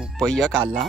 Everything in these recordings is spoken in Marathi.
उप एक आला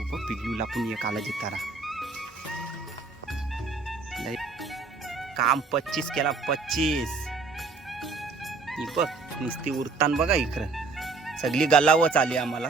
उप पिल्लूला पण एक आला जितारा. काम पच्चीस केला पच्चीस. ही बघ नुसती उरतान बघा इकडं. सगळी गलावच आली आम्हाला.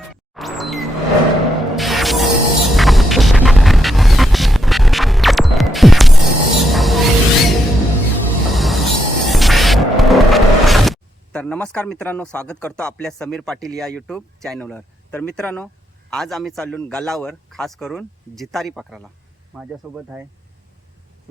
तर नमस्कार मित्रांनो स्वागत करतो आपल्या समीर पाटील या यूट्यूब चॅनलवर तर मित्रांनो आज आम्ही चालून गलावर खास करून जितारी पकडाला माझ्यासोबत आहे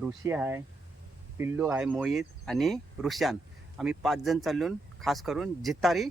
ऋषी आहे पिल्लू आहे मोहित आणि ऋषान. आम्ही पाच जण चालून खास करून जितारी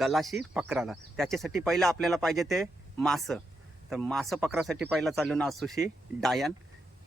गलाशी पकडाला त्याच्यासाठी पहिलं आपल्याला पाहिजे ते मासं. तर मासं पकडासाठी पहिला चालून सुशी डायन.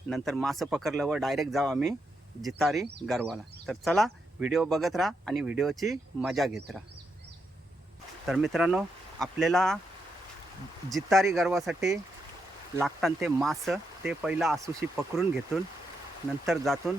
नंतर मासं पकडल्यावर डायरेक्ट जाऊ आम्ही जितारी गरवाला. तर चला व्हिडिओ बघत राहा आणि व्हिडिओची मजा घेत राहा. तर मित्रांनो आपल्याला जितारी गर्वासाठी लागतात ते मासं ते पहिलं आसूशी पकडून घेतून नंतर जातून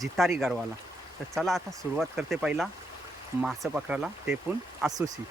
जितारी गर्वाला. तर चला आता सुरुवात करते पहिला मासं पकडायला ते पण आसुशी.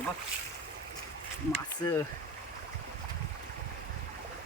आहे बघ. मास.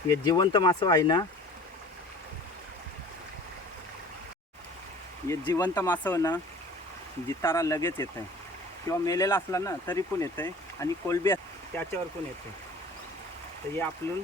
हे जिवंत मास आहे ना? हे जिवंत मास ना? जितारा लगेच येत आहे किंवा मेलेला असला ना तरी पण येत आहे आणि कोलबी त्याच्यावर पण येते तर हे आपलं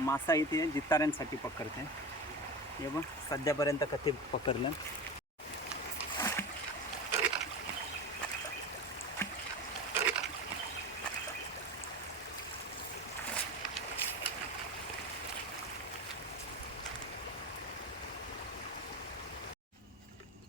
मासा इथे जिताऱ्यांसाठी पकडते. हे बघ सध्यापर्यंत कथे पकडलं?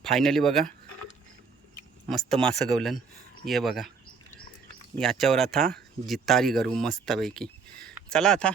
फायनली बघा. मस्त मासं गवलन ये बघा. याच्यावर आता जितारी करू मस्तपैकी. चला आता.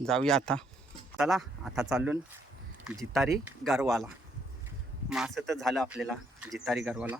जाऊया आता. चला आता चालून जितारी गरवाला. मासं तर झालं आपल्याला जितारी गरवाला.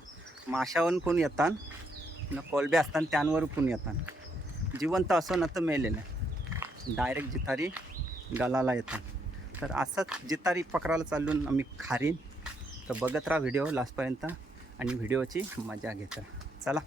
माशावरून पण येतात न कोलबे असतात त्यांवर पण येतात जिवंत असो ना तर मेलेलं. डायरेक्ट जितारी गलाला येतात तर असंच जितारी पकडायला चालून आम्ही खारीन. तर बघत राहा व्हिडिओ लास्टपर्यंत आणि व्हिडिओची मजा घेत. चला.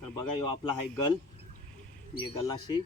तर बघा यो आपला आहे गल. ये गलाशी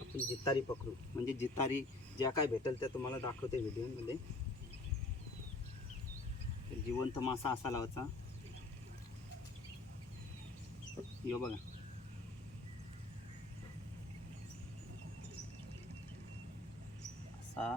आपण जितारी पकडू. म्हणजे जितारी ज्या काय भेटेल त्या तुम्हाला दाखवते व्हिडिओमध्ये जिवंत मासा असा लावायचा. यो बघा. असा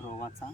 रोवाचा.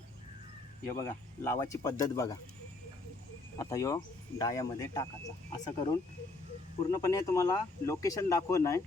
हे बघा लावाची पद्धत बघा. आता यो डायामध्ये टाकायचा. असं करून पूर्णपणे तुम्हाला लोकेशन दाखवत नाही.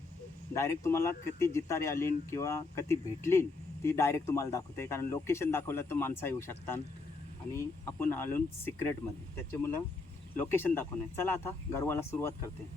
डायरेक्ट तुम्हाला किती जितारी आली किंवा कधी भेटली ती डायरेक्ट तुम्हाला दाखवते. कारण लोकेशन दाखवलं तर माणसं येऊ शकतात. आणि आपण आलो सिक्रेटमध्ये त्याच्यामुळं लोकेशन दाखवणे चला आता गर्वाला सुरुवात करते.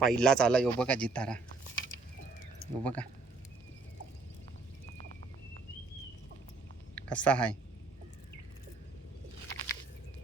पहिलाच आला. यो बघा जितारा. यो बघा. कसा आहे?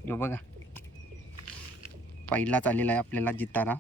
यो बघा. पहिलाच आलेला आहे आपल्याला जितारा.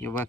यो बघ.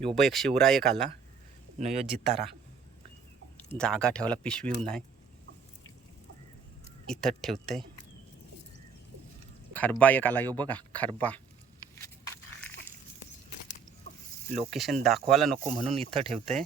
यो एक शिवरा एक आला. न यो जितारा. जागा ठेवला पिशवी नाही इथंच ठेवते खरबा एक आला यो बघा खरबा. लोकेशन दाखवायला नको म्हणून इथं ठेवते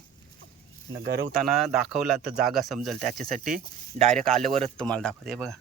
न गरवताना दाखवला तर जागा समजेल त्याच्यासाठी. डायरेक्ट आल्यावरच तुम्हाला दाखवते बघा.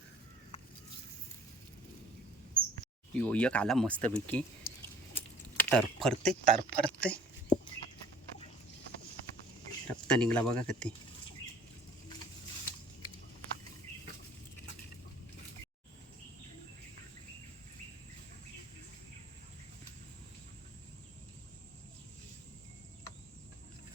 यो एक आला मस्तपैकी. तरफरते तरफरते रक्त निघला बघा किती.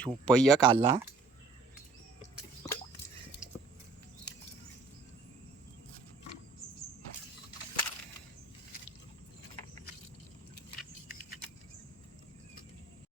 झोपय्या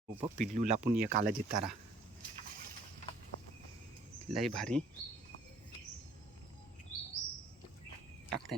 काढला बघ पिल्लूला पण एक आला जितारा लय भारी. टाकते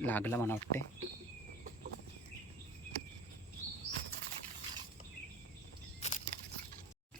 लागला मला वाटते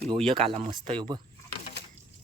यो एक आला मस्त यो बघ.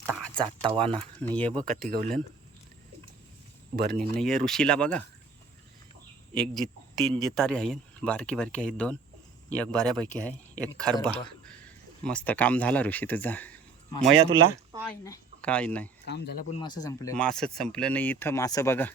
ताजा तवाना नाही ये बघ कती गवलन बरणी न ये ऋषीला बघा. एक जि तीन जितारी आहेत बारकी बारकी आहेत दोन. एक बऱ्यापैकी आहे. एक खरबा. मस्त काम झाला ऋषी तुझा. मया तुला? काय नाही. काय नाही. काम झालं पण मासं संपलं. मासच संपलं नाही. इथं मासं बघा.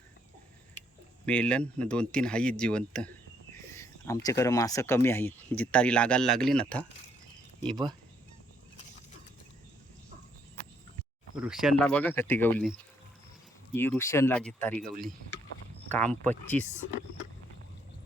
मेलन दोन तीन आहेत जिवंत. आमच्याकडं मासं कमी आहेत. जितारी लागायला लागली ना था ही बघ. ऋषणला बघा कती गवली. ही ऋषणला जितारी गवली. काम पच्चीस.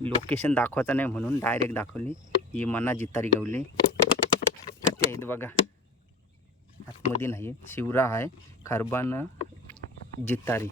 लोकेशन दाखवायचं नाही म्हणून डायरेक्ट दाखवली. ही मना जितारी गवली. कती आहेत बघा. आतमध्ये नाही शिवरा आहे. खरबान जितारी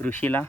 ऋषीला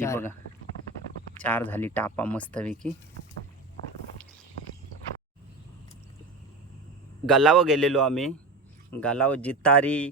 चार. बघा. चार झाली टापा मस्तपैकी. गलावं गेलेलो आम्ही. गलाव जितारी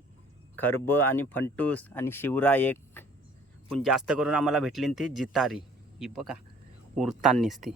खरब आणि फंटूस आणि शिवरा एक. पण जास्त करून आम्हाला भेटली ना ती जितारी. ही बघा उरतानीच ती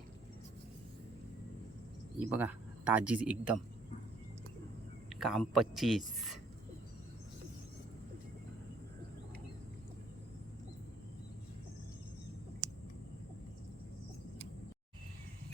ही बघा ताजीच एकदम. काम पच्चीस.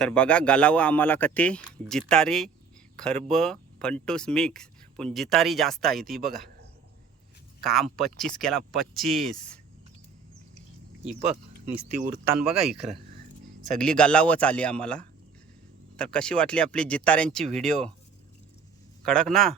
तर बघा गलावं आम्हाला कधी? जितारी खरब फंटूस मिक्स पण जितारी जास्त आहे ती बघा. काम पच्चीस केला पच्चीस. ही बघ निस्ती उरतान बघा इकडं. सगळी गलावच आली आम्हाला. तर कशी वाटली आपली जिताऱ्यांची व्हिडिओ कडक ना?